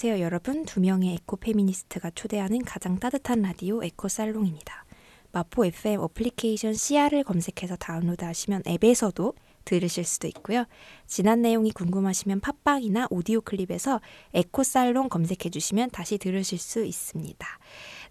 안녕하세요 여러분 두 명의 에코 페미니스트가 초대하는 가장 따뜻한 라디오 에코 살롱입니다. 마포 FM 어플리케이션 CR을 검색해서 다운로드하시면 앱에서도 들으실 수도 있고요. 지난 내용이 궁금하시면 팟빵이나 오디오 클립에서 에코 살롱 검색해 주시면 다시 들으실 수 있습니다.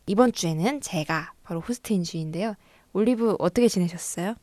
이번 주에는 제가 바로 호스트인 주인데요. 올리브 어떻게 지내셨어요?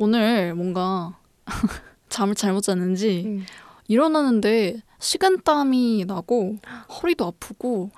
오늘 뭔가 잠을 잘못 잤는지 음. 일어나는데 식은땀이 나고 허리도 아프고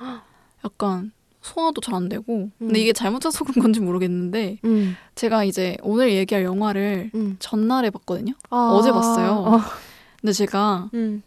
약간 소화도 잘 안 되고 근데 음. 이게 잘못 자서 그런 건지 모르겠는데 음. 제가 이제 오늘 얘기할 영화를 음. 전날에 봤거든요. 아. 어제 봤어요. 어. 근데 제가 음.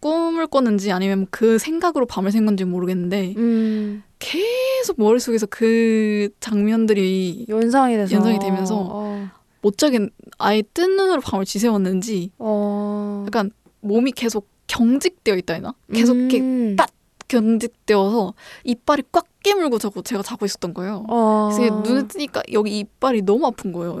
꿈을 꿨는지 아니면 그 생각으로 밤을 샌 건지 모르겠는데 음. 계속 머릿속에서 그 장면들이 연상이 돼서 연상이 되면서 어. 못 자겠 아예 뜬 눈으로 밤을 지새웠는지 어. 약간 몸이 계속 경직되어 있다 해나? 계속 이렇게 음. 딱 경직되어서 이빨이 꽉 깨물고 자고 제가 자고 있었던 거예요. 어. 그래서 눈을 뜨니까 여기 이빨이 너무 아픈 거예요.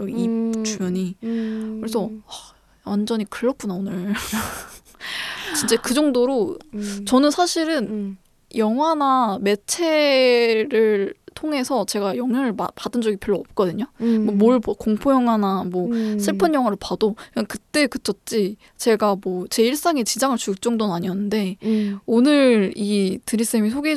여기 입 음. 주변이. 음. 그래서 하, 완전히 글렀구나 오늘. 진짜 그 정도로 음. 저는 사실은 음. 영화나 매체를 통해서 제가 영향을 마- 받은 적이 별로 없거든요. 음. 뭐뭘 공포 영화나 뭐 음. 슬픈 영화를 봐도 그냥 그때 그쳤지 제가 뭐 제 일상에 지장을 줄 정도는 아니었는데 음. 오늘 이 드리 쌤이 소개해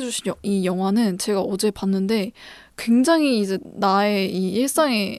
주신 여- 이 영화는 제가 어제 봤는데 굉장히 이제 나의 이 일상에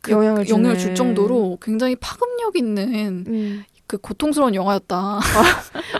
그 영향을 영향을. 줄 정도로 굉장히 파급력 있는 음. 그 고통스러운 영화였다.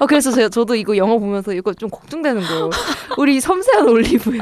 아 그래서 제가 저도 이거 영화 보면서 이거 좀 걱정되는 거예요. 우리 섬세한 올리브의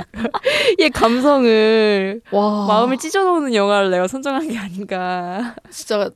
이 감성을 와 마음을 찢어놓는 영화를 내가 선정한 게 아닌가. 진짜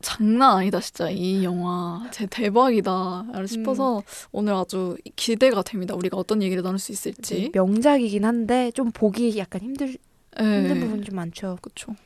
장난 아니다 진짜 이 영화 제 대박이다 싶어서 오늘 아주 기대가 됩니다. 우리가 어떤 얘기를 나눌 수 있을지. 명작이긴 한데 좀 보기 약간 힘들 힘든 네. 부분 좀 많죠. 그렇죠.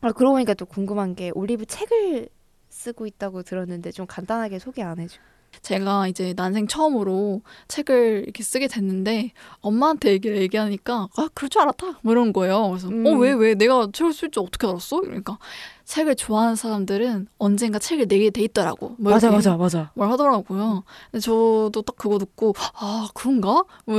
아 그러고 보니까 또 궁금한 게 올리브 책을 쓰고 있다고 들었는데 좀 간단하게 소개 안 해줘. 제가 이제 난생 처음으로 책을 이렇게 쓰게 됐는데 엄마한테 얘기를 얘기하니까 아 그럴 줄 알았다 뭐 이런 거예요. 그래서 음. 어왜왜 내가 책을 쓸 줄 어떻게 알았어? 그러니까 책을 좋아하는 사람들은 언젠가 책을 내게 돼 있더라고. 뭐 이렇게 맞아. 말 하더라고요. 근데 저도 딱 그거 듣고 아 그런가? 뭐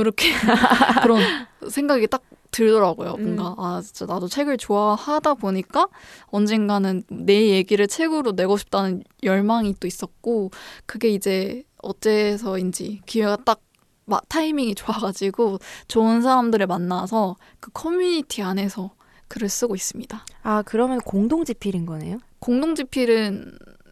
이렇게 그런 생각이 딱 들더라고요. 음. 뭔가 아 진짜 나도 책을 좋아하다 보니까 언젠가는 내 얘기를 책으로 내고 싶다는 열망이 또 있었고 그게 이제 어째서인지 기회가 딱 마- 타이밍이 좋아가지고 좋은 사람들을 만나서 그 커뮤니티 안에서 글을 쓰고 있습니다. 아 그러면 공동 집필인 거네요? 공동지필은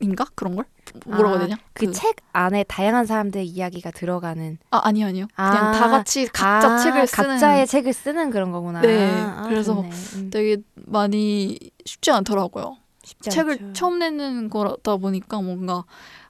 인가 그런 걸 뭐라고 해야 아, 되냐? 그책 안에 다양한 사람들의 이야기가 들어가는 아 아니요 아니요 그냥 아, 다 같이 각자 아, 책을 쓰는 각자의 책을 쓰는 그런 거구나. 네, 아, 그래서. 음, 되게 많이 쉽지 않더라고요. 쉽지 책을 않죠. 처음 내는 거다 보니까 뭔가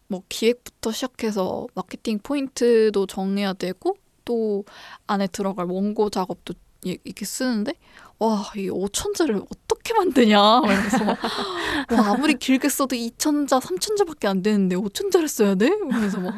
뭐 기획부터 시작해서 마케팅 포인트도 정해야 되고 또 안에 들어갈 원고 작업도 이- 이렇게 쓰는데 와 이 5천 자를 어떻게 만드냐 그래서 와, 아무리 길게 써도 2천 자, 3천 자밖에 안 되는데 5천 자를 써야 돼? 그래서 막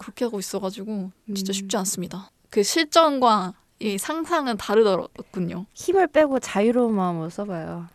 그렇게 하고 있어가지고 진짜 음. 쉽지 않습니다. 그 실전과 이 상상은 다르더군요. 힘을 빼고 자유로운 마음으로 써봐요.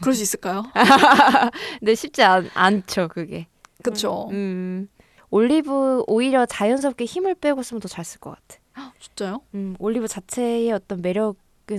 그럴 수 있을까요? 근데 쉽지 않, 않죠 그게. 그쵸. 음. 올리브 오히려 자연스럽게 힘을 빼고 쓰면 더 잘 쓸 것 같아. 진짜요? 음, 올리브 자체의 어떤 매력은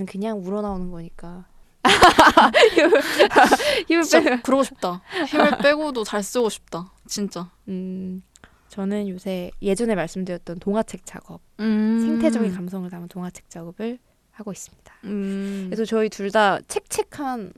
그냥 우러나오는 거니까. 힘을 빼고. 그러고 싶다. 힘을 빼고도 잘 쓰고 싶다. 진짜. 음, 저는 요새 예전에 말씀드렸던 동화책 작업, 음. 생태적인 감성을 담은 동화책 작업을 하고 있습니다. 음. 그래서 저희 둘 다 책책한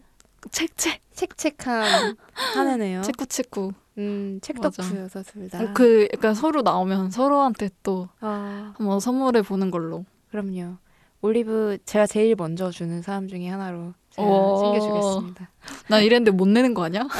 책책. 책책한 한 해네요. 체쿠체쿠. 음. 책덕후여서 둘 다. 그 약간 서로 나오면 서로한테 또 아, 한번 선물해 보는 걸로. 그럼요. 올리브 제가 제일 먼저 주는 사람 중에 하나로 제가 오. 챙겨주겠습니다. 나 이랬는데 못 내는 거 아니야?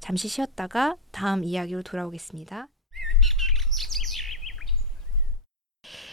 잠시 쉬었다가 다음 이야기로 돌아오겠습니다.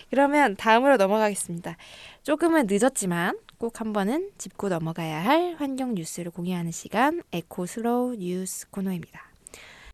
그러면 다음으로 넘어가겠습니다. 조금은 늦었지만 꼭 한 번은 짚고 넘어가야 할 환경 뉴스를 공유하는 시간 에코 슬로우 뉴스 코너입니다.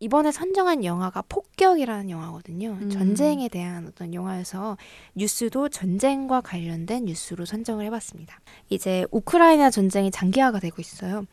이번에 선정한 영화가 폭격이라는 영화거든요. 음. 전쟁에 대한 어떤 영화여서 뉴스도 전쟁과 관련된 뉴스로 선정을 해봤습니다. 이제 우크라이나 전쟁이 장기화가 되고 있어요.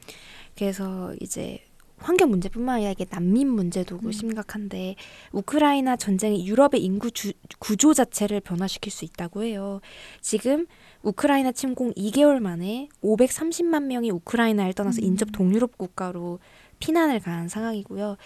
그래서 이제 환경 문제뿐만 아니라 이게 난민 문제도 음. 심각한데 우크라이나 전쟁이 유럽의 인구 주, 구조 자체를 변화시킬 수 있다고 해요. 지금 우크라이나 침공 2개월 만에 530만 명이 우크라이나를 떠나서 음. 인접 동유럽 국가로 피난을 간 상황이고요.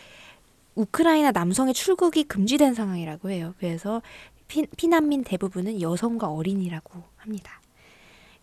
우크라이나 남성의 출국이 금지된 상황이라고 해요. 그래서 피, 피난민 대부분은 여성과 어린이라고 합니다.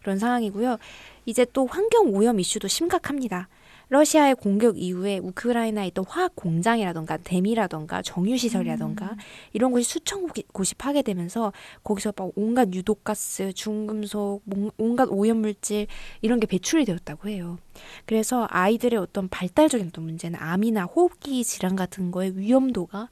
그런 상황이고요. 이제 또 환경 오염 이슈도 심각합니다. 러시아의 공격 이후에 우크라이나에 있던 화학 공장이라던가 댐이라던가 정유 시설이라던가 이런 곳이 수천 곳이- 파괴되면서 거기서 막 온갖 유독가스, 중금속, 몽- 온갖 오염물질 이런 게 배출이 되었다고 해요. 그래서 아이들의 어떤 발달적인 어떤 문제는 암이나 호흡기 질환 같은 거의 위험도가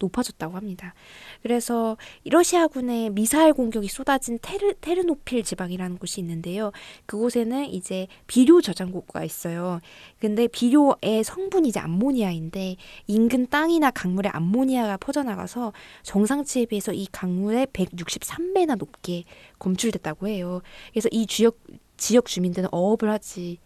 높아졌다고 합니다. 그래서 이 러시아군의 미사일 공격이 쏟아진 테르, 테르노필 지방이라는 곳이 있는데요. 그곳에는 이제 비료 저장고가 있어요. 근데 비료의 성분이 이제 암모니아인데 인근 땅이나 강물에 암모니아가 퍼져나가서 정상치에 비해서 이 강물의 163배나 높게 검출됐다고 해요. 그래서 이 지역 지역 주민들은 어업을 하지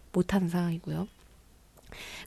못하는 상황이고요.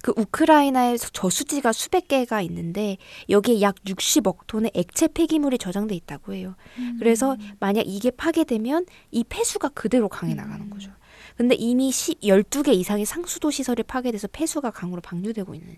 그 우크라이나에 저수지가 수백 개가 있는데 여기에 약 60억 톤의 액체 폐기물이 저장돼 있다고 해요. 그래서 만약 이게 파괴되면 이 폐수가 그대로 강에 나가는 거죠. 근데 이미 시, 12개 이상의 상수도 시설이 파괴돼서 폐수가 강으로 방류되고 있는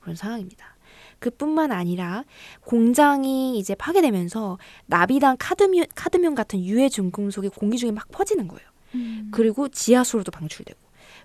그런 상황입니다. 그뿐만 아니라 공장이 이제 파괴되면서 나비당 카드뮴, 카드뮴 같은 유해 중금속이 공기 중에 막 퍼지는 거예요. 음. 그리고 지하수로도 방출되고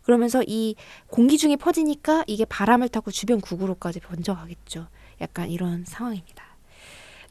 그러면서 이 공기 중에 퍼지니까 이게 바람을 타고 주변 구구로까지 번져가겠죠. 약간 이런 상황입니다.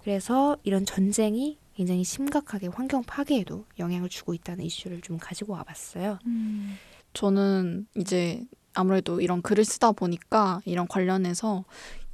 그래서 이런 전쟁이 굉장히 심각하게 환경 파괴에도 영향을 주고 있다는 이슈를 좀 가지고 와봤어요. 음. 저는 이제 아무래도 이런 글을 쓰다 보니까 이런 관련해서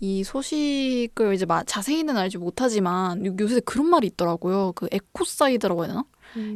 이 소식을 이제 마, 자세히는 알지 못하지만 요- 요새 그런 말이 있더라고요. 그 에코사이드라고 해야 되나?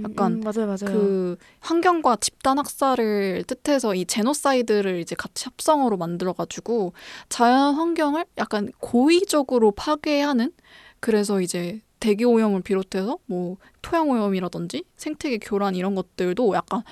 약간 음, 맞아요, 맞아요. 그 환경과 집단 학살을 뜻해서 이 제노사이드를 이제 같이 합성어로 만들어 가지고 자연 환경을 약간 고의적으로 파괴하는 그래서 이제 대기 오염을 비롯해서 뭐 토양 오염이라든지 생태계 교란 이런 것들도 약간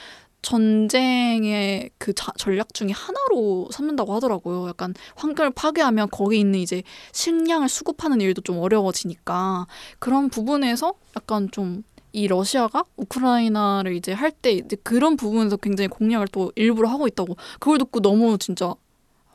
전쟁의 그 자- 전략 중에 하나로 삼는다고 하더라고요. 약간 환경을 파괴하면 거기 있는 이제 식량을 수급하는 일도 좀 어려워지니까 그런 부분에서 약간 좀 이 러시아가 우크라이나를 이제 할 때 이제 그런 부분에서 굉장히 공략을 또 일부러 하고 있다고 그걸 듣고 너무 진짜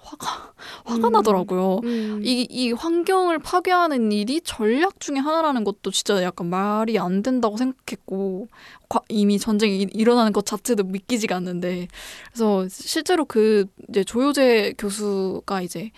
화가 화가 음. 나더라고요. 음, 이, 이 환경을 파괴하는 일이 전략 중에 하나라는 것도 진짜 약간 말이 안 된다고 생각했고 과- 이미 전쟁이 일- 일어나는 것 자체도 믿기지가 않는데 그래서 실제로 그 이제 조효제 교수가 이제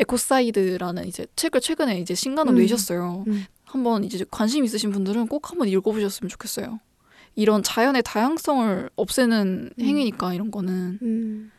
에코사이드라는 이제 책을 최근에 이제 신간을 음. 내셨어요. 음. 한번 이제 관심 있으신 분들은 꼭 한번 읽어보셨으면 좋겠어요. 이런 자연의 다양성을 없애는 음. 행위니까 이런 거는 음.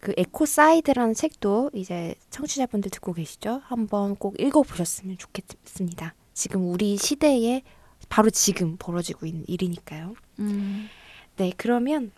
그 에코사이드라는 책도 이제 청취자분들 듣고 계시죠? 한번 꼭 읽어보셨으면 좋겠습니다. 지금 우리 시대에 바로 지금 벌어지고 있는 일이니까요. 음. 네, 그러면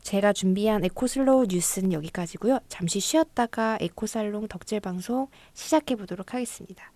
제가 준비한 에코슬로우 뉴스는 여기까지고요. 잠시 쉬었다가 에코살롱 덕질 방송 시작해 보도록 하겠습니다.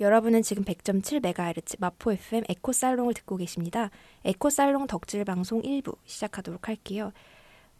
여러분은 지금 100.7MHz 마포 FM 에코 살롱을 듣고 계십니다. 에코 살롱 덕질 방송 1부 시작하도록 할게요.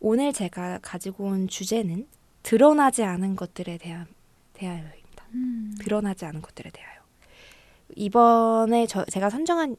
오늘 제가 가지고 온 주제는 드러나지 않은 것들에 대한 대하여입니다. 음. 드러나지 않은 것들에 대하여. 이번에 저, 제가 선정한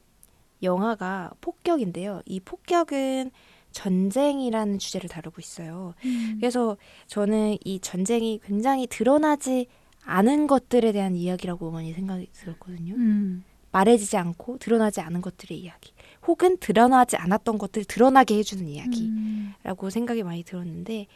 영화가 폭격인데요. 이 폭격은 전쟁이라는 주제를 다루고 있어요. 음. 그래서 저는 이 전쟁이 굉장히 드러나지 않은 것들에 대한 이야기라고 많이 생각이 들었거든요. 음. 말해지지 않고 드러나지 않은 것들의 이야기. 혹은 드러나지 않았던 것들을 드러나게 해주는 이야기라고 음. 생각이 많이 들었는데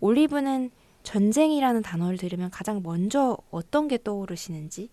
올리브는 전쟁이라는 단어를 들으면 가장 먼저 어떤 게 떠오르시는지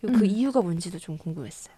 그 음. 이유가 뭔지도 좀 궁금했어요.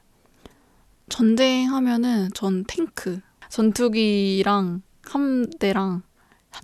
전쟁하면은 전 탱크, 전투기랑 함대랑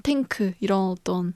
탱크 이런 어떤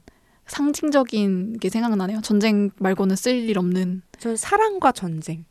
상징적인 게 생각나네요. 전쟁 말고는 쓸 일 없는. 전 사랑과 전쟁.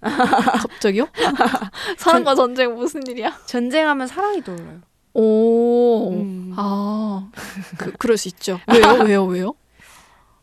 갑자기요? 사랑과 전 쟁 무슨 일이야? 전쟁하면 사랑이 떠올라요. 오, 음. 아, 그, 그럴 수 있죠. 왜요? 왜요? 왜요?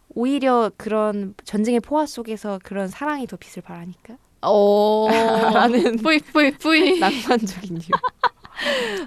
오히려 그런 전쟁의 포화 속에서 그런 사랑이 더 빛을 발하니까. 어, 나는 뿌이 뿌이 뿌이. 낭만적인 이유.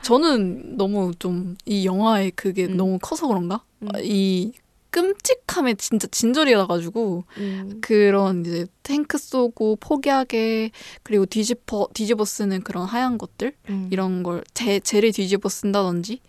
저는 너무 좀 이 영화의 그게 음. 너무 커서 그런가? 음. 이 끔찍함에 진짜 진절이 나가지고 음. 그런 이제 탱크 쏘고 폭약에 그리고 뒤집어 뒤집어 쓰는 그런 하얀 것들 음. 이런 걸 재, 재를 뒤집어 쓴다든지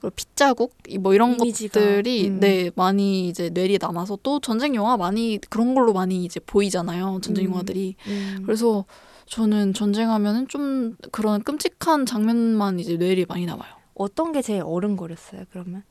그리고 이뭐 이런 이미지가, 것들이 음. 네 많이 이제 뇌리에 남아서 또 전쟁 영화 많이 그런 걸로 많이 이제 보이잖아요 전쟁 음. 영화들이 음. 그래서 저는 전쟁하면은 좀 그런 끔찍한 장면만 이제 뇌리에 많이 남아요 어떤 게 제일 어른거렸어요? 그러면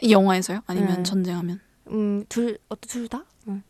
이 영화에서요 아니면 네. 전쟁하면 음둘 어떤 둘 다? 응.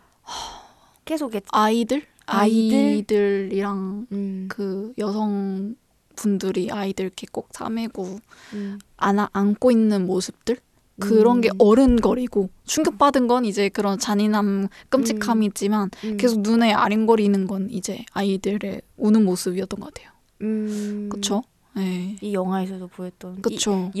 계속 아이들 아이들? 아이들이랑 음, 그 여성 분들이 아이들 이렇게 꼭 싸매고 음, 안아, 안고 있는 모습들 그런 게 음. 어른거리고 충격받은 건 이제 그런 잔인함 끔찍함이지만 음. 계속 눈에 아른거리는 건 이제 아이들의 우는 모습이었던 것 같아요. 음, 그쵸? 네. 이 영화에서도 보였던 그쵸. 이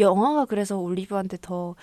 영화가 그래서 올리브한테 더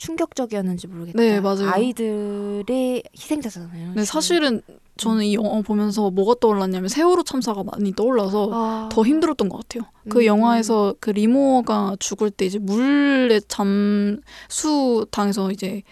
충격적이었는지 모르겠다. 네, 맞아요. 아이들의 희생자잖아요. 지금. 사실은 저는 이 영화 보면서 뭐가 떠올랐냐면 세월호 참사가 많이 떠올라서 아, 더 힘들었던 것 같아요. 그 음. 영화에서 그 리모어가 죽을 때 이제 물에 잠수 당해서 이제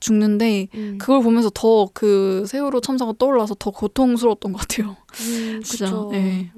죽는데 음, 그걸 보면서 더 그 세월호 참사가 떠올라서 더 고통스러웠던 것 같아요. 음, 진짜, 그쵸. 네.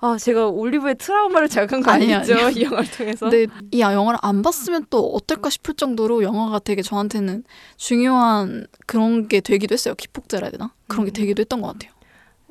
아 제가 올리브의 트라우마를 자극한 거 아니, 아니죠? 아니요. 이 영화를 통해서. 근데 이 영화를 안 봤으면 또 어떨까 싶을 정도로 영화가 되게 저한테는 중요한 그런 게 되기도 했어요. 기폭제라 해야 되나? 그런 게 음. 되기도 했던 것 같아요.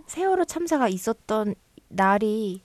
세월호 참사가 있었던 날이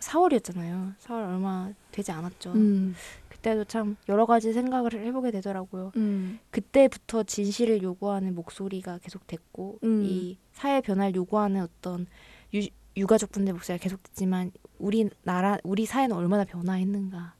4월이었잖아요. 4월 얼마 되지 않았죠. 음. 그때도 참 여러 가지 생각을 해보게 되더라고요. 음. 그때부터 진실을 요구하는 목소리가 계속 됐고 음. 이 사회 변화를 요구하는 어떤 유, 유가족분들 목소리가 계속 됐지만 우리 나라 우리 사회는 얼마나 변화했는가에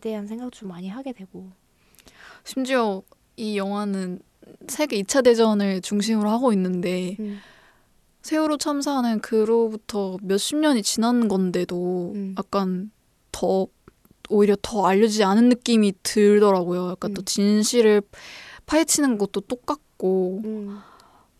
대한 생각도 좀 많이 하게 되고 심지어 이 영화는 세계 2차 대전을 중심으로 하고 있는데 음. 세월호 참사는 그로부터 몇십 년이 지난 건데도 음. 약간 더 오히려 더 알려지지 않은 느낌이 들더라고요. 약간 또 음. 진실을 파헤치는 것도 똑같고 음.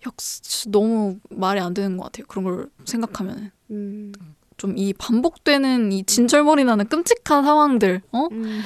역시 너무 말이 안 되는 것 같아요. 그런 걸 생각하면 음. 좀이 반복되는 이 진절머리 나는 끔찍한 상황들, 어? 음.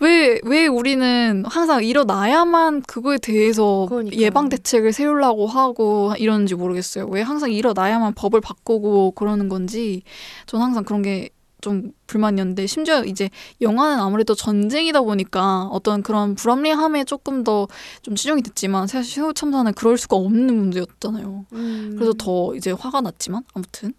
왜, 왜 우리는 항상 일어나야만 그거에 대해서 그러니까요. 예방 대책을 세우려고 하고 이러는지 모르겠어요. 왜 항상 일어나야만 법을 바꾸고 그러는 건지 전 항상 그런 게 좀 불만이었는데 심지어 이제 영화는 아무래도 전쟁이다 보니까 어떤 그런 불합리함에 조금 더 좀 치중이 됐지만 사실 세월 참사는 그럴 수가 없는 문제였잖아요. 음. 그래서 더 이제 화가 났지만 아무튼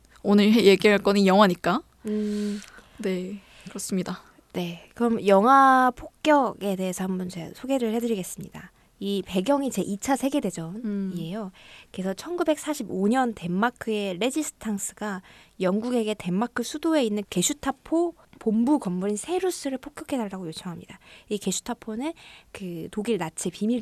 오늘 얘기할 거는 영화니까 음. 네 그렇습니다. 네, 그럼 영화 폭격에 대해서 한번 제가 소개를 해드리겠습니다. 이 배경이 제 2차 세계대전이에요. 음. 그래서 1945년 덴마크의 레지스탕스가 영국에게 덴마크 수도에 있는 게슈타포 본부 건물인 셸후스를 폭격해달라고 요청합니다. 이 게슈타포는 그 독일 나치 비밀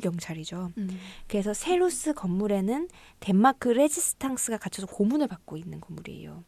경찰이죠. 음. 그래서 셸후스 건물에는 덴마크 레지스탕스가 갇혀서 고문을 받고 있는 건물이에요.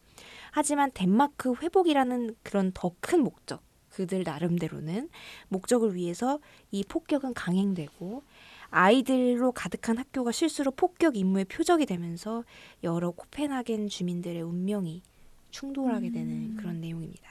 하지만 덴마크 회복이라는 그런 더 큰 목적, 그들 나름대로는 목적을 위해서 이 폭격은 강행되고 아이들로 가득한 학교가 실수로 폭격 임무의 표적이 되면서 여러 코펜하겐 주민들의 운명이 충돌하게 되는 그런 내용입니다.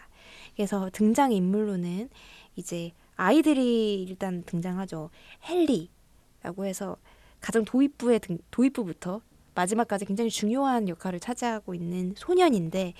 그래서 등장 인물로는 이제 아이들이 일단 등장하죠. 헨리라고 해서 가장 도입부의 등, 도입부부터 마지막까지 굉장히 중요한 역할을 차지하고 있는 소년인데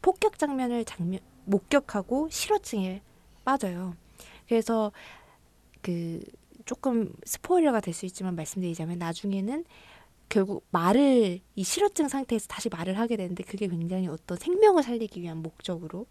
폭격 장면을 장면 목격하고 실어증에 빠져요. 그래서 그 조금 스포일러가 될 수 있지만 말씀드리자면 나중에는 결국 말을 이 실어증 상태에서 다시 말을 하게 되는데 그게 굉장히 어떤 생명을 살리기 위한 목적으로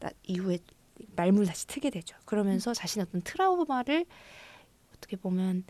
나 이후에 말문을 다시 트게 되죠. 그러면서 자신의 어떤 트라우마를 어떻게 보면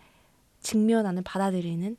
직면하는 받아들이는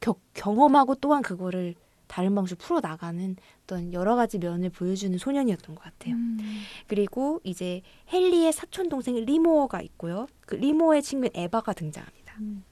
겨, 경험하고 또한 그거를 다른 방식으로 풀어 나가는 어떤 여러 가지 면을 보여주는 소년이었던 것 같아요. 음. 그리고 이제 헨리의 사촌 동생 리모어가 있고요. 그 리모어의 친구 에바가 등장합니다. 음.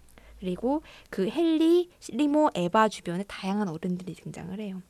그리고 그 헨리, 리모, 에바 주변에 다양한 어른들이 등장을 해요.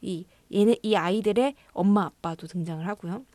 이 얘네 이 아이들의 엄마 아빠도 등장을 하고요.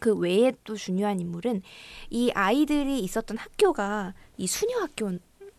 그 외에 또 중요한 인물은 이 아이들이 있었던 학교가 이 수녀 학교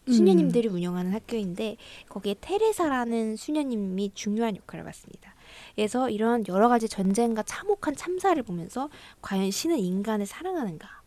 수녀님들이 운영하는 학교인데 거기에 테레사라는 수녀님이 중요한 역할을 맡습니다. 그래서 이런 여러 가지 전쟁과 참혹한 참사를 보면서 과연 신은 인간을 사랑하는가?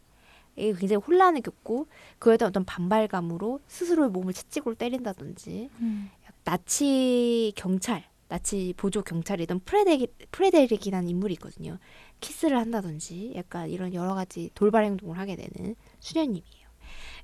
굉장히 혼란을 겪고 그에 대한 어떤 반발감으로 스스로의 몸을 채찍으로 때린다든지 나치 경찰, 나치 보조 경찰이던 프레데기, 프레데릭이라는 인물이 있거든요. 키스를 한다든지 약간 이런 여러 가지 돌발 행동을 하게 되는 수녀님이에요.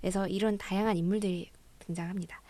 그래서 이런 다양한 인물들이 등장합니다.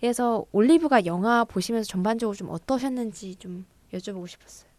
그래서 올리브가 영화 보시면서 전반적으로 좀 어떠셨는지 좀 여쭤보고 싶었어요.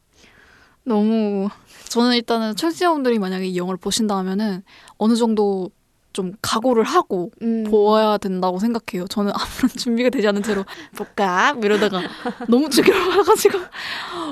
너무 저는 일단은 청취자분들이 만약에 이 영화를 보신다 하면은 어느 정도 좀 각오를 하고 음. 보아야 된다고 생각해요. 저는 아무런 준비가 되지 않은 채로 볼까 이러다가 너무 충격받아가지고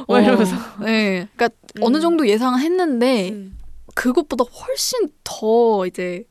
뭐 이러면서. 네, 그러니까 음. 어느 정도 예상은 했는데 음. 그것보다 훨씬 더 이제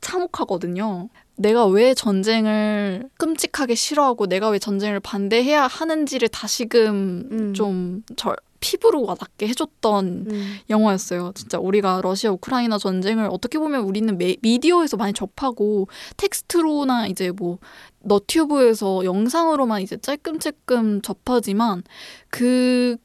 참혹하거든요. 내가 왜 전쟁을 끔찍하게 싫어하고 내가 왜 전쟁을 반대해야 하는지를 다시금 음. 좀 절, 피부로 와닿게 해줬던 음. 영화였어요. 진짜 우리가 러시아 우크라이나 전쟁을 어떻게 보면 우리는 매, 미디어에서 많이 접하고 텍스트로나 이제 뭐 너튜브에서 영상으로만 이제 짤끔짤끔 접하지만 그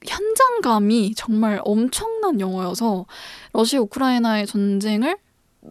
현장감이 정말 엄청난 영화여서 러시아 우크라이나의 전쟁을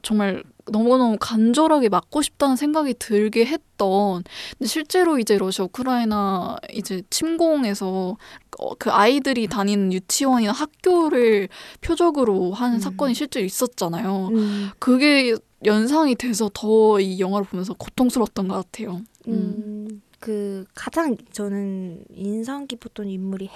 정말 너무너무 간절하게 막고 싶다는 생각이 들게 했던 근데 실제로 이제 러시아 우크라이나 이제 침공에서 어, 그 아이들이 다니는 유치원이나 학교를 표적으로 한 음. 사건이 실제로 있었잖아요. 음. 그게 연상이 돼서 더 이 영화를 보면서 고통스러웠던 것 같아요. 음. 음. 그 가장 저는 인상 깊었던 인물이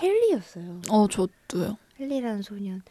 헨리였어요. 어, 저도요. 헨리라는 소년.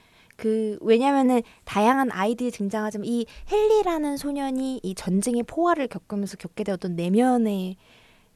그 왜냐면은 다양한 아이들이 등장하지만 이 헨리라는 소년이 이 전쟁의 포화를 겪으면서 겪게 되었던 내면의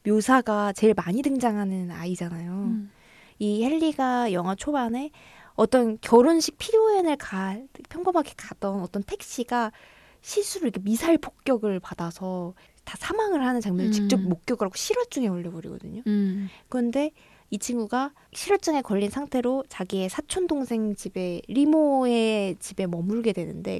묘사가 제일 많이 등장하는 아이잖아요. 음. 이 헨리가 영화 초반에 어떤 결혼식 피로연을 가 평범하게 가던 어떤 택시가 실수로 이렇게 미사일 폭격을 받아서 다 사망을 하는 장면을 음. 직접 목격을 하고 실화증에 걸려버리거든요. 음. 그런데 이 친구가 실효증에 걸린 상태로 자기의 사촌 동생 집에 리모의 집에 머물게 되는데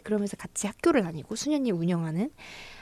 그러면서 같이 학교를 다니고 수년이 운영하는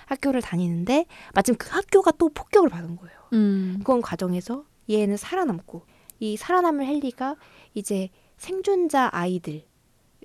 학교를 다니는데 마침 그 학교가 또 폭격을 받은 거예요. 음. 그런 과정에서 얘는 살아남고 이 살아남을 헨리가 이제 생존자 아이들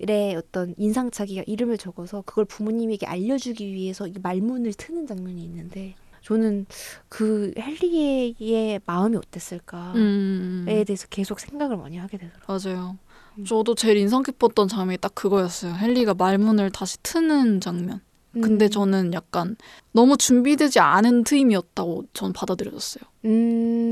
의 어떤 인상착의가 이름을 적어서 그걸 부모님에게 알려주기 위해서 이 말문을 트는 장면이 있는데 저는 그 헨리의 마음이 어땠을까에 음. 대해서 계속 생각을 많이 하게 되더라고요. 맞아요. 음. 저도 제일 인상 깊었던 장면이 딱 그거였어요. 헨리가 말문을 다시 트는 장면. 근데 음. 저는 약간 너무 준비되지 않은 트임이었다고 전 받아들여졌어요. 음.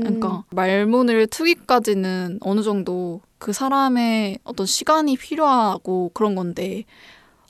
그러니까 말문을 트기까지는 어느 정도 그 사람의 어떤 시간이 필요하고 그런 건데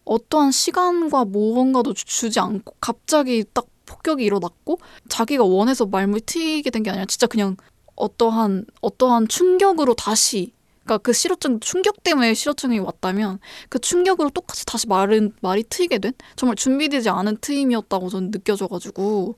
어떠한 시간과 무언가도 주- 주지 않고 갑자기 딱 폭격이 일어났고 자기가 원해서 말문이 트이게 된 게 아니라 진짜 그냥 어떠한 어떠한 충격으로 다시 그러니까 그 실어증 충격 때문에 실어증이 왔다면 그 충격으로 똑같이 다시 말은 말이 트이게 된 정말 준비되지 않은 트임이었다고 저는 느껴져가지고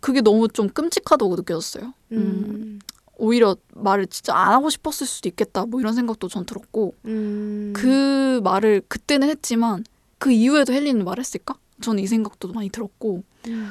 그게 너무 좀 끔찍하다고 느껴졌어요. 음, 음. 오히려 말을 진짜 안 하고 싶었을 수도 있겠다 뭐 이런 생각도 전 들었고 음. 그 말을 그때는 했지만 그 이후에도 헬리는 말했을까? 저는 이 생각도 많이 들었고 음.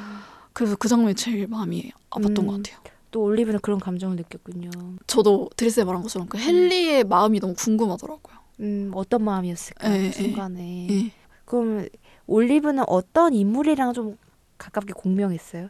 그래서 그 장면이 제일 마음이 아팠던 음. 것 같아요. 또 올리브는 그런 감정을 느꼈군요. 저도 드리스에 말한 것처럼 그 헨리의 마음이 너무 궁금하더라고요. 음, 어떤 마음이었을까 예, 그 순간에. 예. 그럼 올리브는 어떤 인물이랑 좀 가깝게 공명했어요?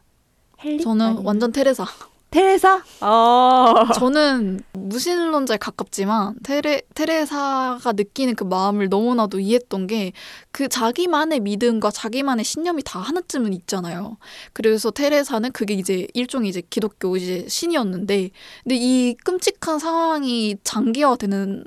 헨리? 저는 아니면 완전 테레사. 테레사? 어. 저는 무신론자에 가깝지만 테레 테레사가 느끼는 그 마음을 너무나도 이해했던 게 그 자기만의 믿음과 자기만의 신념이 다 하나쯤은 있잖아요. 그래서 테레사는 그게 이제 일종의 이제 기독교 이제 신이었는데 근데 이 끔찍한 상황이 장기화되는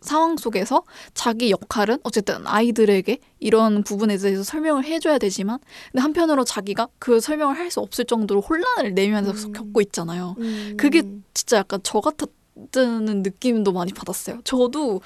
상황 속에서 자기 역할은 어쨌든 아이들에게 이런 부분에 대해서 설명을 해줘야 되지만 근데 한편으로 자기가 그 설명을 할 수 없을 정도로 혼란을 내면서 음. 겪고 있잖아요. 음. 그게 진짜 약간 저 같다는 느낌도 많이 받았어요. 저도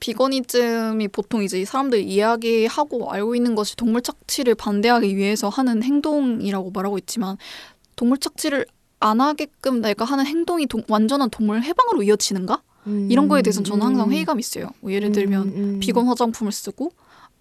비거니즘이 보통 이제 사람들이 이야기하고 알고 있는 것이 동물 착취를 반대하기 위해서 하는 행동이라고 말하고 있지만 동물 착취를 안 하게끔 내가 하는 행동이 동- 완전한 동물 해방으로 이어지는가? 음. 이런 거에 대해서는 저는 항상 음. 회의감이 있어요. 뭐 예를 들면 음, 음. 비건 화장품을 쓰고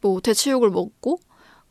뭐 대체육을 먹고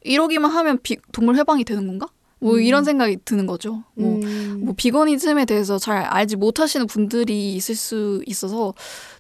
이러기만 하면 비, 동물 해방이 되는 건가? 뭐 음. 이런 생각이 드는 거죠. 뭐 음. 뭐 비거니즘에 대해서 잘 알지 못하시는 분들이 있을 수 있어서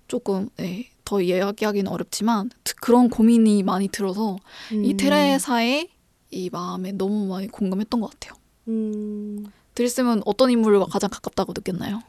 조금 네, 더 이야기하기는 어렵지만 그런 고민이 많이 들어서 이 음. 테레사의 이 마음에 너무 많이 공감했던 것 같아요. 음, 드리스는 어떤 인물과 가장 가깝다고 느꼈나요?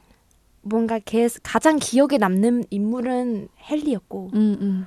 뭔가 걔 가장 기억에 남는 인물은 헨리였고 음, 음.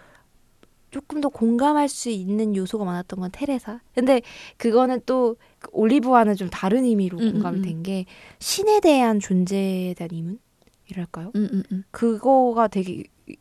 조금 더 공감할 수 있는 요소가 많았던 건 테레사. 근데 그거는 또 올리브와는 좀 다른 의미로 음, 공감이 음, 음. 된게 신에 대한 존재에 대한 의문이랄까요? 음, 음, 음. 그거가 되게 이-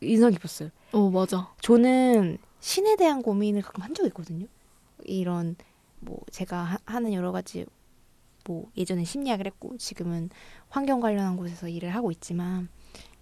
인상 깊었어요. 어, 맞아. 저는 신에 대한 고민을 가끔 한 적이 있거든요. 이런 뭐 제가 하, 하는 여러 가지 뭐 예전에 심리학을 했고 지금은 환경 관련한 곳에서 일을 하고 있지만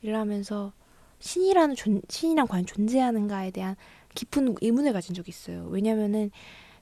일을 하면서 신이라는 존, 신이란 과연 존재하는가에 대한 깊은 의문을 가진 적이 있어요. 왜냐면은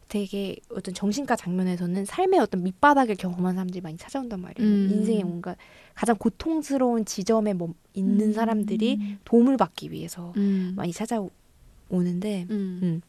되게 어떤 정신과 장면에서는 삶의 어떤 밑바닥을 경험한 사람들이 많이 찾아온단 말이에요. 음. 인생의 뭔가 가장 고통스러운 지점에 멈, 있는 음. 사람들이 도움을 받기 위해서 음. 많이 찾아오는데 음. 음.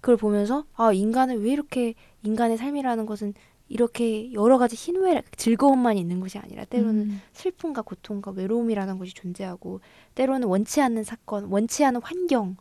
그걸 보면서 아 인간은 왜 이렇게 인간의 삶이라는 것은 이렇게 여러 가지 희노애 즐거움만 있는 것이 아니라 때로는 음. 슬픔과 고통과 외로움이라는 것이 존재하고 때로는 원치 않는 사건, 원치 않은 환경,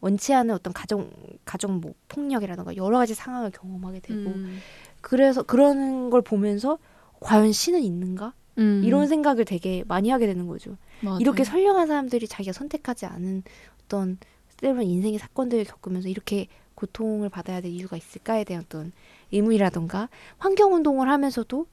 원치 않은 어떤 가정 가정 뭐 폭력이라든가 여러 가지 상황을 경험하게 되고 음. 그래서 그러는 걸 보면서 과연 신은 있는가 음. 이런 생각을 되게 많이 하게 되는 거죠. 맞아요. 이렇게 선량한 사람들이 자기가 선택하지 않은 어떤 때로는 인생의 사건들을 겪으면서 이렇게 고통을 받아야 될 이유가 있을까에 대한 어떤 의문이라던가 환경 운동을 하면서도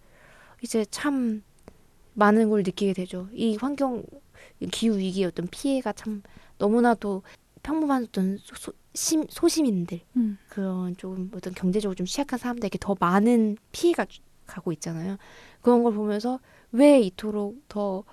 이제 참 많은 걸 느끼게 되죠. 이 환경 기후 위기의 어떤 피해가 참 너무나도 평범한 어떤 소, 소, 심, 소시민들 음. 그런 좀 어떤 경제적으로 좀 취약한 사람들에게 더 많은 피해가 주- 가고 있잖아요. 그런 걸 보면서 왜 이토록 더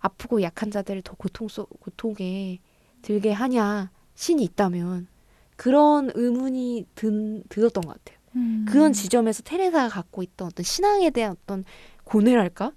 아프고 약한 자들을 더 고통 속 고통에 들게 하냐 신이 있다면 그런 의문이 든, 들었던 것 같아요. 음. 그런 지점에서 테레사가 갖고 있던 어떤 신앙에 대한 어떤 고뇌랄까?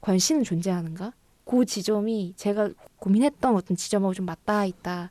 과연 신은 존재하는가? 그 지점이 제가 고민했던 어떤 지점하고 좀 맞닿아 있다.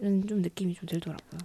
이런 좀 느낌이 좀 들더라고요.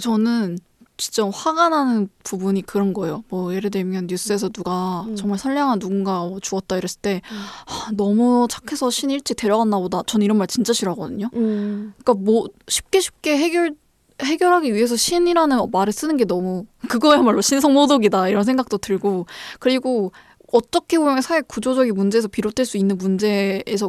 저는 진짜 화가 나는 부분이 그런 거예요. 뭐 예를 들면 뉴스에서 누가 음. 정말 선량한 누군가가 뭐 죽었다 이랬을 때 음. 아, 너무 착해서 신 일찍 데려갔나 보다. 전 이런 말 진짜 싫어하거든요. 음. 그러니까 뭐 쉽게 쉽게 해결 해결하기 위해서 신이라는 말을 쓰는 게 너무 그거야말로 신성모독이다 이런 생각도 들고 그리고 어떻게 보면 사회 구조적인 문제에서 비롯될 수 있는 문제에서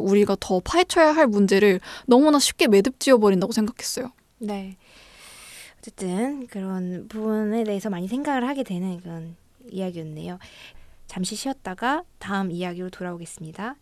우리가 더 파헤쳐야 할 문제를 너무나 쉽게 매듭 지어버린다고 생각했어요. 네. 어쨌든 그런 부분에 대해서 많이 생각을 하게 되는 그런 이야기였네요. 잠시 쉬었다가 다음 이야기로 돌아오겠습니다.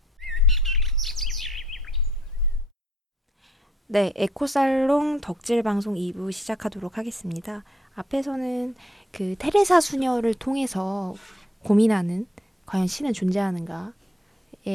네, 에코살롱 덕질 방송 2부 시작하도록 하겠습니다. 앞에서는 그 테레사 수녀를 통해서 고민하는 과연 신은 존재하는가에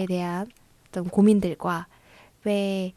대한 어떤 고민들과 왜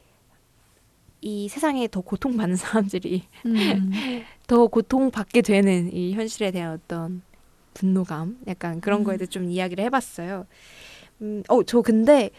이 세상에 더 고통받는 사람들이 음. 더 고통받게 되는 이 현실에 대한 어떤 분노감, 약간 그런 음. 거에 대해 좀 이야기를 해봤어요. 음, 어, 저 근데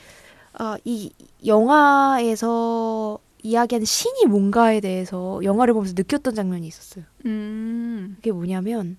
어, 이 영화에서 이야기하는 신이 뭔가에 대해서 영화를 보면서 느꼈던 장면이 있었어요. 음. 그게 뭐냐면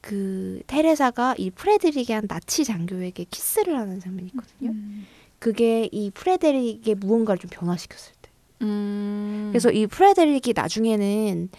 그 테레사가 이 프레드릭의 한 나치 장교에게 키스를 하는 장면이 있거든요. 음. 그게 이 프레드릭의 무언가를 좀 변화시켰을 때. 음. 그래서 이 프레데릭이 나중에는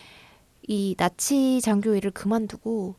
이 나치 장교 일을 그만두고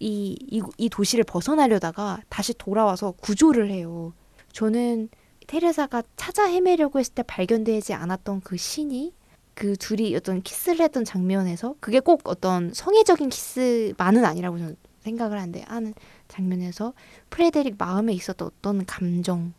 이, 이, 이 도시를 벗어나려다가 다시 돌아와서 구조를 해요. 저는 테레사가 찾아 헤매려고 했을 때 발견되지 않았던 그 신이 그 둘이 어떤 키스를 했던 장면에서 그게 꼭 어떤 성애적인 키스만은 아니라고 저는 생각을 하는데 하는 장면에서 프레데릭 마음에 있었던 어떤 감정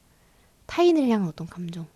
타인을 향한 어떤 감정 을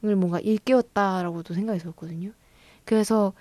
뭔가 일깨웠다라고도 생각이 들었거든요. 그래서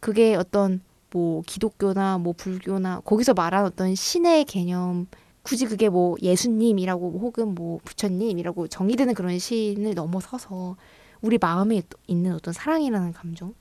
그게 어떤 뭐 기독교나 뭐 불교나 거기서 말하는 어떤 신의 개념 굳이 그게 뭐 예수님이라고 혹은 뭐 부처님이라고 정의되는 그런 신을 넘어서서 우리 마음에 있- 있는 어떤 사랑이라는 감정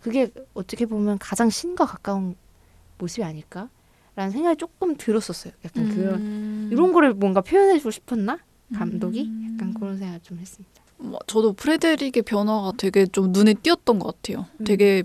그게 어떻게 보면 가장 신과 가까운 모습이 아닐까라는 생각이 조금 들었었어요. 약간 그런 음. 이런 거를 뭔가 표현해주고 싶었나 감독이 음. 약간 그런 생각 좀 했습니다. 뭐, 저도 프레데릭의 변화가 되게 좀 눈에 띄었던 것 같아요. 음. 되게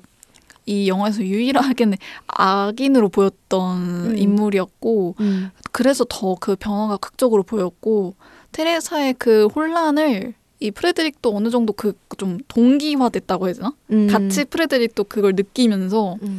이 영화에서 유일하게 악인으로 보였던 음. 인물이었고 그래서 더 그 변화가 극적으로 보였고 테레사의 그 혼란을 이 프레드릭도 어느 정도 그 좀 동기화됐다고 해야 되나? 음. 같이 프레드릭도 그걸 느끼면서 음.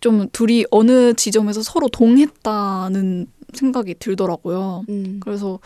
좀 둘이 어느 지점에서 서로 동했다는 생각이 들더라고요. 음. 그래서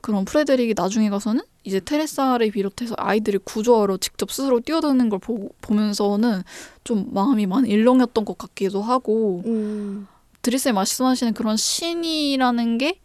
그런 프레드릭이 나중에 가서는 이제 테레사를 비롯해서 아이들이 구조하러 직접 스스로 뛰어드는 걸 보, 보면서는 좀 마음이 많이 일렁였던 것 같기도 하고 음. 드리스의 말씀하시는 그런 신이라는 게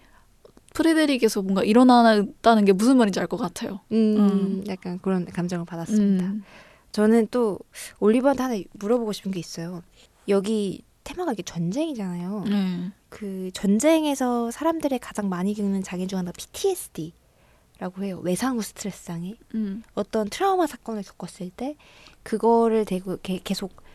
프레드릭에서 뭔가 일어나다는 게 무슨 말인지 알 것 같아요. 음. 음. 약간 그런 감정을 받았습니다. 음. 저는 또 올리버한테 하나 물어보고 싶은 게 있어요. 여기 테마가 이게 전쟁이잖아요. 네. 그 전쟁에서 사람들이 가장 많이 겪는 장애 중 하나가 PTSD라고 해요. 외상 후 스트레스 장애. 음. 어떤 트라우마 사건을 겪었을 때 그거를 되고 계속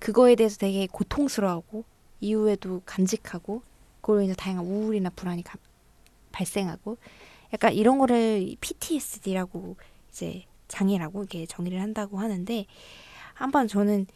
그거에 대해서 되게 고통스러워하고 이후에도 간직하고 그걸로 인해서 다양한 우울이나 불안이 가- 발생하고 약간 이런 거를 PTSD라고 이제 장애라고 이렇게 정의를 한다고 하는데 한번 저는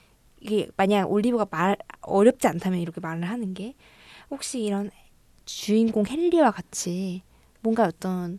이게 만약 올리브가 말 어렵지 않다면 이렇게 말을 하는 게 혹시 이런 주인공 헨리와 같이 뭔가 어떤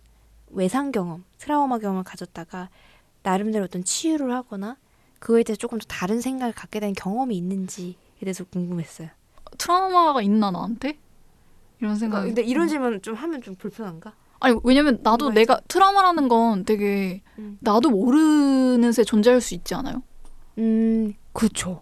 외상 경험, 트라우마 경험을 가졌다가 나름대로 어떤 치유를 하거나 그거에 대해서 조금 더 다른 생각을 갖게 된 경험이 있는지에 대해서 궁금했어요. 트라우마가 있나 나한테? 이런 생각. 근데 이런 질문 좀 하면 좀 불편한가? 아니 왜냐면 나도 내가 트라우마라는 건 되게 음. 나도 모르는 새 존재할 수 있지 않아요? 음, 그렇죠.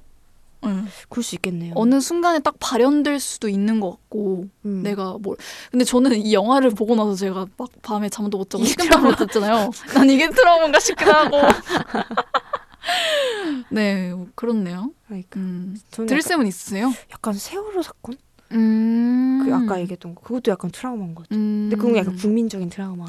응. 그럴 수 있겠네요. 어느 순간에 딱 발현될 수도 있는 것 같고 음. 내가 뭘 근데 저는 이 영화를 보고 나서 제가 막 밤에 잠도 못 자고 이게 식은땀을 잤잖아요. 난 이게 트라우마인가 싶기도 하고. 네, 뭐 그렇네요. 그러니까 음. 드릴쌤은 있으세요? 약간 세월호 사건? 음. 그 아까 얘기했던 거 그것도 약간 트라우마인 것 같아요. 음. 근데 그건 약간 국민적인 트라우마.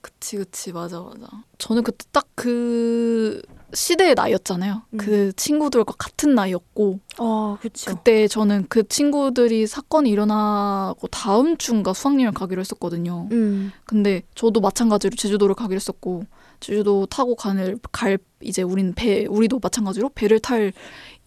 그치 그치 맞아 맞아. 저는 그때 딱 그 시대의 나이였잖아요. 음. 그 친구들과 같은 나이였고 어, 그렇죠. 그때 저는 그 친구들이 사건이 일어나고 다음 주인가 수학여행 가기로 했었거든요. 음. 근데 저도 마찬가지로 제주도를 가기로 했었고 제주도 타고 가는 갈 이제 우린 배 우리도 마찬가지로 배를 탈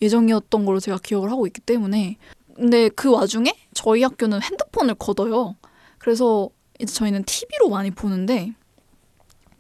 예정이었던 걸로 제가 기억을 하고 있기 때문에 근데 그 와중에 저희 학교는 핸드폰을 걷어요. 그래서 이제 저희는 TV로 많이 보는데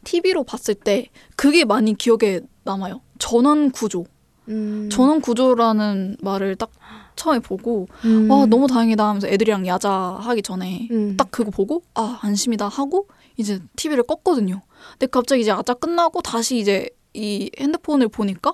TV로 봤을 때 그게 많이 기억에 남아요. 전원 구조. 음. 전원 구조라는 말을 딱 처음에 보고 음. 와 너무 다행이다 하면서 애들이랑 야자 하기 전에 음. 딱 그거 보고 아 안심이다 하고 이제 TV를 껐거든요. 근데 갑자기 이제 아자 끝나고 다시 이제 이 핸드폰을 보니까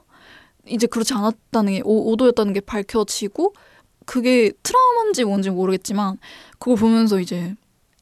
이제 그렇지 않았다는 게 오, 오도였다는 게 밝혀지고 그게 트라우마인지 뭔지 모르겠지만 그걸 보면서 이제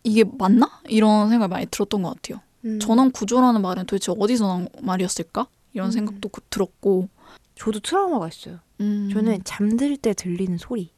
이게 맞나 이런 생각이 많이 들었던 것 같아요. 음. 전원 구조라는 말은 도대체 어디서 나온 말이었을까 이런 음. 생각도 그- 들었고 저도 트라우마가 있어요. 음. 저는 잠들 때 들리는 소리.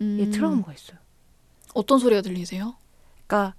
음. 이 트라우마가 있어요. 어떤 소리가 들리세요? 그러니까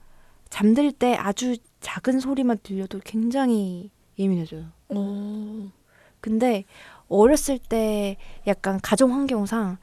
잠들 때 아주 작은 소리만 들려도 굉장히 예민해져요. 오. 근데 어렸을 때 약간 가정 환경상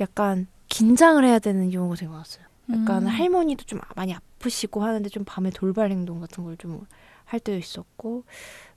약간 긴장을 해야 되는 경우가 되게 많았어요. 약간 음. 할머니도 좀 많이 아프시고 하는데 좀 밤에 돌발 행동 같은 걸 좀 할 때도 있었고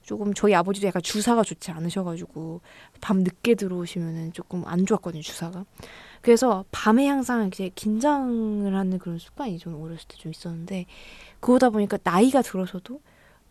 조금 저희 아버지도 약간 주사가 좋지 않으셔가지고 밤 늦게 들어오시면은 조금 안 좋았거든요 주사가. 그래서 밤에 항상 이제 긴장을 하는 그런 습관이 저는 어렸을 때 좀 있었는데 그러다 보니까 나이가 들어서도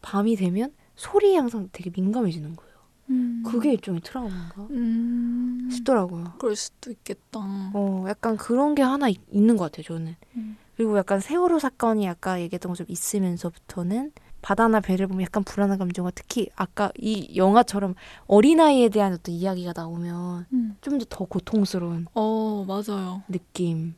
밤이 되면 소리에 항상 되게 민감해지는 거예요. 음. 그게 일종의 트라우마인가 음. 싶더라고요. 그럴 수도 있겠다. 어, 약간 그런 게 하나 있, 는것 같아요, 저는. 음. 그리고 약간 세월호 사건이 아까 얘기했던 것처럼 있으면서부터는 바다나 배를 보면 약간 불안한 감정과 특히 아까 이 영화처럼 어린아이에 대한 어떤 이야기가 나오면 음. 좀더 더 고통스러운 어, 맞아요. 느낌.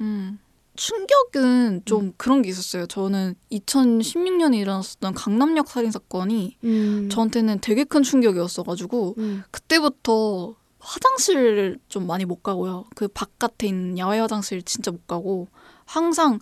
음. 충격은 좀 그런 게 있었어요. 저는 2016년에 일어났었던 강남역 살인 사건이 음. 저한테는 되게 큰 충격이었어가지고 음. 그때부터 화장실을 좀 많이 못 가고요. 그 바깥에 있는 야외 화장실 진짜 못 가고 항상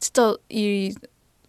진짜 이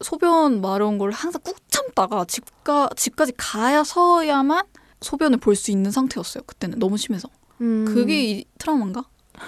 소변 마려운 걸 항상 꾹 참다가 집가 집까지 가야서야만 소변을 볼 수 있는 상태였어요. 그때는 너무 심해서. 음. 그게 이 트라우마인가?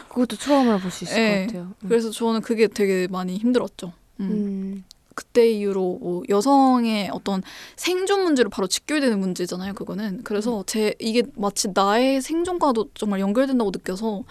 그것도 트라우마를 볼 수 있을 네. 것 같아요. 음. 그래서 저는 그게 되게 많이 힘들었죠. 음. 음. 그때 이후로 뭐 여성의 어떤 생존 문제로 바로 직결되는 문제잖아요. 그거는 그래서 제 이게 마치 나의 생존과도 정말 연결된다고 느껴서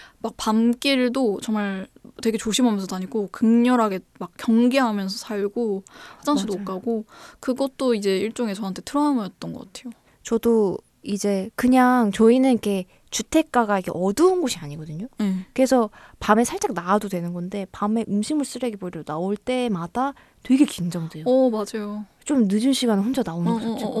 막 밤길도 정말 되게 조심하면서 다니고 극렬하게 막 경계하면서 살고 화장실도 못. 가고 그것도 이제 일종의 저한테 트라우마였던 것 같아요. 저도 이제 그냥 저희는 이렇게 주택가가 이게 어두운 곳이 아니거든요. 응. 그래서 밤에 살짝 나와도 되는 건데 밤에 음식물 쓰레기 버리러 나올 때마다 되게 긴장돼요. 어 맞아요. 좀 늦은 시간에 혼자 나오니까 어, 어, 솔직히. 어,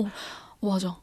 어. 맞아.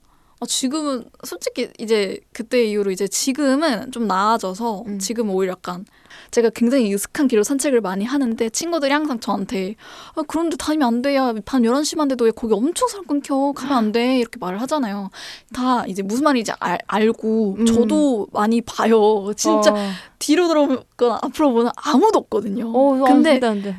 아, 지금은 솔직히 이제 그때 이후로 이제 지금은 좀 나아져서 음. 지금 오히려 약간 제가 굉장히 으슥한 길로 산책을 많이 하는데 친구들이 항상 저한테 아, 그런데 다니면 안 돼. 야, 반 11시만 돼도 왜 거기 엄청 사람 끊겨. 가면 안 돼. 이렇게 말을 하잖아요. 다 이제 무슨 말인지 알, 알고 음. 저도 많이 봐요. 진짜 어, 뒤로 들어오거나 앞으로 보면 아무도 없거든요. 어, 근데 안 돼, 안 돼.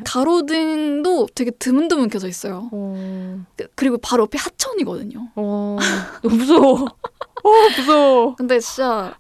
가로등도 되게 드문드문 켜져 있어요. 어, 그- 그리고 바로 옆에 하천이거든요. 어, 무서워. 어, 무서워. 근데 진짜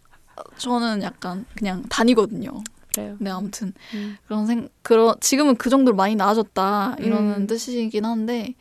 저는 약간 그냥 다니거든요. 그래요. 네 아무튼 음. 그런 생 그런 지금은 그 정도로 많이 나아졌다 이러는 음. 뜻이긴 한데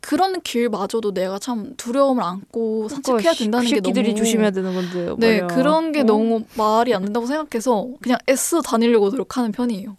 그런 길마저도 내가 참 두려움을 안고 산책해야 그러니까 된다는 게 너무 조심해야 되는 건데. 네 말이야. 그런 게 어? 너무 말이 안 된다고 생각해서 그냥 애써 다니려고 노력하는 편이에요.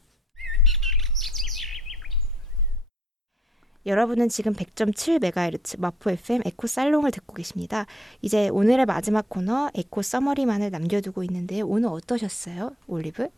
여러분은 지금 100.7MHz 마포 FM 에코 살롱을 듣고 계십니다. 이제 오늘의 마지막 코너 에코 summary만을 남겨두고 있는데요. 오늘 어떠셨어요, 올리브?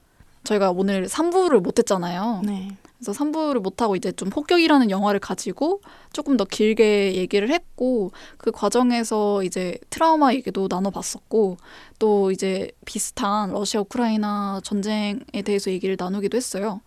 저희가 오늘 3부를 못했잖아요. 네. 그래서 3부를 못하고 이제 좀 폭격이라는 영화를 가지고 조금 더 길게 얘기를 했고 그 과정에서 이제 트라우마 얘기도 나눠봤었고 또 이제 비슷한 러시아 우크라이나 전쟁에 대해서 얘기를 나누기도 했어요.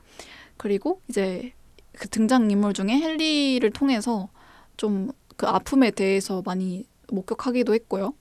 그리고 이제 그 등장인물 중에 헨리를 통해서 좀 그 아픔에 대해서 많이 목격하기도 했고요.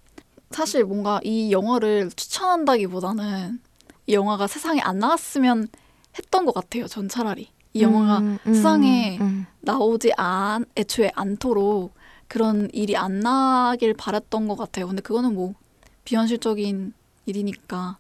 사실 뭔가 이 영화를 추천한다기보다는 이 영화가 세상에 안 나왔으면 했던 것 같아요. 전 차라리. 이 영화가 음, 음, 세상에 음. 나오지 않 애초에 않도록 그런 일이 안 나길 바랐던 것 같아요. 근데 그거는 뭐 비현실적인 일이니까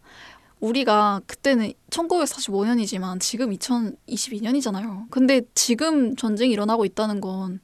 우리가 그때는 1945년이지만 지금 2022년이잖아요. 근데 지금 전쟁이 일어나고 있다는 건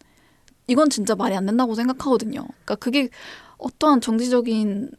이건 진짜 말이 안 된다고 생각하거든요. 그러니까 그게 어떠한 정치적인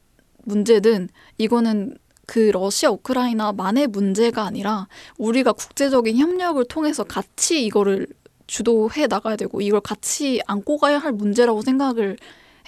문제든 이거는 그 러시아 우크라이나만의 문제가 아니라 우리가 국제적인 협력을 통해서 같이 이거를 주도해 나가야 되고 이걸 같이 안고 가야 할 문제라고 생각을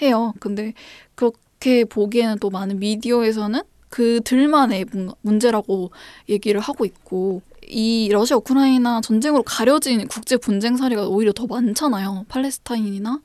해요. 근데 그렇게 보기에는 또 많은 미디어에서는 그들만의 문제라고 얘기를 하고 있고 이 러시아 우크라이나 전쟁으로 가려진 국제 분쟁 사례가 오히려 더 많잖아요. 팔레스타인이나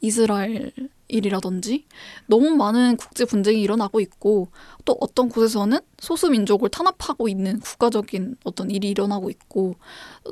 이스라엘 일이라든지 너무 많은 국제 분쟁이 일어나고 있고 또 어떤 곳에서는 소수 민족을 탄압하고 있는 국가적인 어떤 일이 일어나고 있고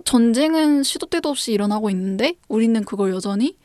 전쟁은 시도 때도 없이 일어나고 있는데 우리는 그걸 여전히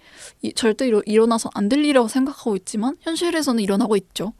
이- 절대 로 일어나서 안 될 일이라고 생각하고 있지만 현실에서는 일어나고 있죠.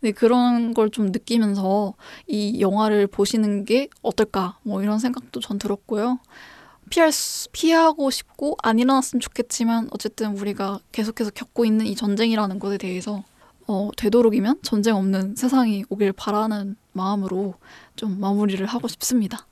네, 그런 걸 좀 느끼면서 이 영화를 보시는 게 어떨까 뭐 이런 생각도 전 들었고요. 피할 수, 피하고 싶고 안 일어났으면 좋겠지만 어쨌든 우리가 계속해서 겪고 있는 이 전쟁이라는 것에 대해서 어, 되도록이면 전쟁 없는 세상이 오길 바라는 마음으로 좀 마무리를 하고 싶습니다.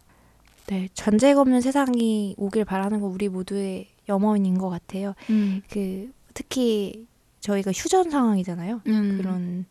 네, 전쟁 없는 세상이 오길 바라는 거 우리 모두의 염원인 것 같아요. 음, 그 특히 저희가 휴전 상황이잖아요. 음, 그런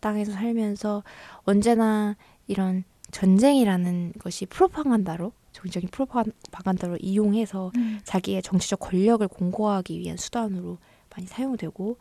땅에서 살면서 언제나 이런 전쟁이라는 것이 프로파간다로 정치적인 프로파간다로 이용해서 음, 자기의 정치적 권력을 공고하기 위한 수단으로 많이 사용되고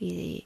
이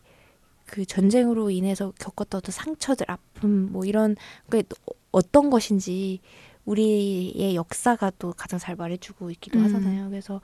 그 전쟁으로 인해서 겪었던 어떤 상처들, 아픔 뭐 이런 게 어떤 것인지 우리의 역사가 또 가장 잘 말해주고 있기도 음. 하잖아요. 그래서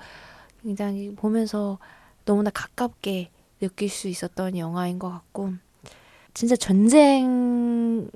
굉장히 보면서 너무나 가깝게 느낄 수 있었던 영화인 것 같고 진짜 전쟁이라고도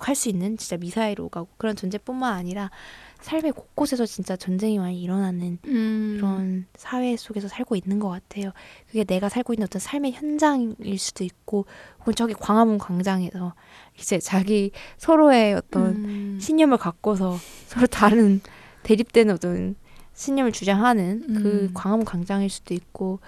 할수 있는 진짜 미사일 오가고 그런 전쟁뿐만 아니라 삶의 곳곳에서 진짜 전쟁이 많이 일어나는 음, 그런 사회 속에서 살고 있는 것 같아요. 그게 내가 살고 있는 어떤 삶의 현장일 수도 있고, 혹은 저기 광화문 광장에서 이제 자기 서로의 어떤 음, 신념을 갖고서 서로 다른 대립되는 어떤 신념을 주장하는 그 음. 광화문 광장일 수도 있고,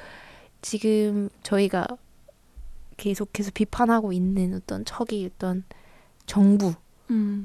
지금 저희가 계속해서 비판하고 있는 어떤 척이 어떤 정부 음,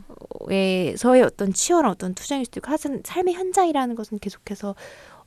에서의 어떤 치열한 어떤 투쟁일 수도 있고 하여튼 삶의 현장이라는 것은 계속해서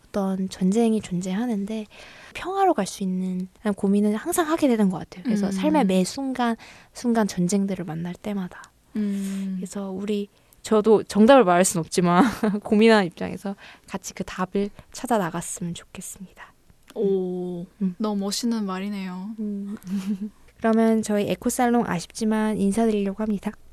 어떤 전쟁이 존재하는데 평화로 갈 수 있는 고민은 항상 하게 되는 것 같아요. 그래서 음. 삶의 매 순간 순간 전쟁들을 만날 때마다 음, 그래서 우리 저도 정답을 말할 수는 없지만 고민하는 입장에서 같이 그 답을 찾아 나갔으면 좋겠습니다. 오, 음. 너무 멋있는 말이네요. 그러면 저희 에코살롱 아쉽지만 인사드리려고 합니다.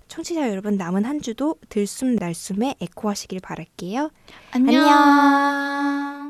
청취자 여러분 남은 한 주도 들숨 날숨에 에코하시길 바랄게요. 안녕.